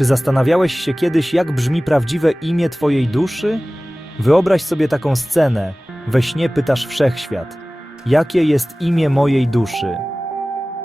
Czy zastanawiałeś się kiedyś, jak brzmi prawdziwe imię Twojej duszy? Wyobraź sobie taką scenę. We śnie pytasz wszechświat: Jakie jest imię mojej duszy?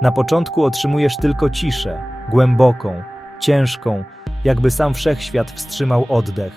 Na początku otrzymujesz tylko ciszę, głęboką, ciężką, jakby sam wszechświat wstrzymał oddech.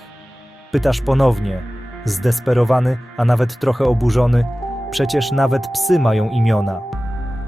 Pytasz ponownie, zdesperowany, a nawet trochę oburzony, przecież nawet psy mają imiona.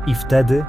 I wtedy,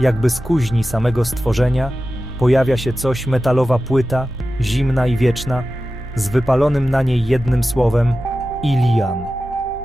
jakby z kuźni samego stworzenia, pojawia się coś metalowa płyta, zimna i wieczna, z wypalonym na niej jednym słowem Ilian.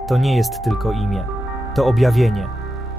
To nie jest tylko imię, to objawienie.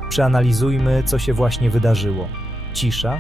Przeanalizujmy, co się właśnie wydarzyło. Cisza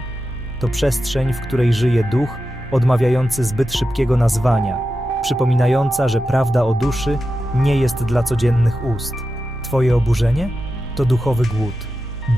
to przestrzeń, w której żyje duch odmawiający zbyt szybkiego nazwania, przypominająca, że prawda o duszy nie jest dla codziennych ust. Twoje oburzenie to duchowy głód,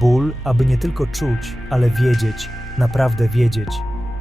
ból, aby nie tylko czuć, ale wiedzieć, naprawdę wiedzieć,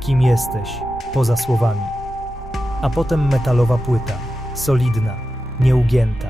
kim jesteś, poza słowami. A potem metalowa płyta, solidna, nieugięta.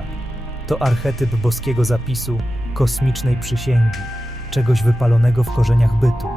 To archetyp boskiego zapisu, kosmicznej przysięgi, czegoś wypalonego w korzeniach bytu.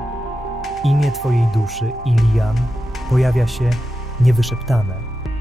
Imię Twojej duszy, Ilian, pojawia się niewyszeptane,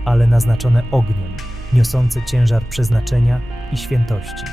ale naznaczone ogniem, niosące ciężar przeznaczenia i świętości.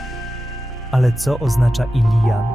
Ale co oznacza Ilian?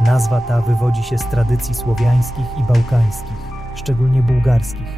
Nazwa ta wywodzi się z tradycji słowiańskich i bałkańskich, szczególnie bułgarskich,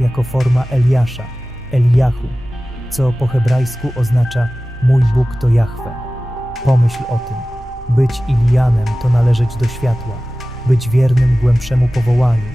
jako forma Eliasza, Eliahu, co po hebrajsku oznacza Mój Bóg to Jahwe. Pomyśl o tym. Być Ilianem to należeć do światła, być wiernym głębszemu powołaniu,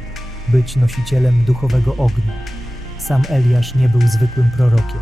być nosicielem duchowego ognia. Sam Eliasz nie był zwykłym prorokiem.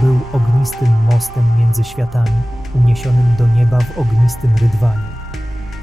Był ognistym mostem między światami, uniesionym do nieba w ognistym rydwanie.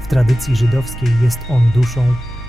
W tradycji żydowskiej jest on duszą,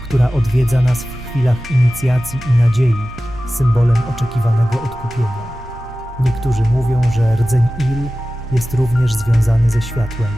która odwiedza nas w chwilach inicjacji i nadziei, symbolem oczekiwanego odkupienia. Niektórzy mówią, że rdzeń Il jest również związany ze światłem.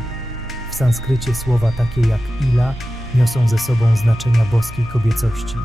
W sanskrycie słowa takie jak Ila niosą ze sobą znaczenia boskiej kobiecości,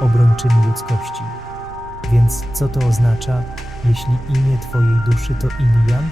obrończyni ludzkości. Więc co to oznacza, jeśli imię Twojej duszy to Ilian?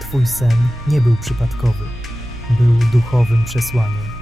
Twój sen nie był przypadkowy, był duchowym przesłaniem.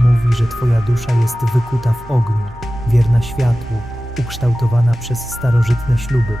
Mówi, że Twoja dusza jest wykuta w ogniu, wierna światłu, ukształtowana przez starożytne śluby,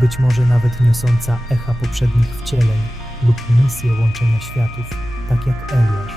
być może nawet niosąca echa poprzednich wcieleń lub misję łączenia światów, tak jak Eliasz.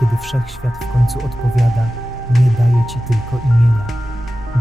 Kiedy wszechświat w końcu odpowiada, nie daje Ci tylko imienia,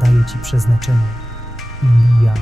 daje Ci przeznaczenie. Ilian,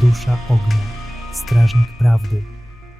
dusza ognia, strażnik prawdy,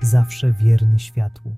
zawsze wierny światłu.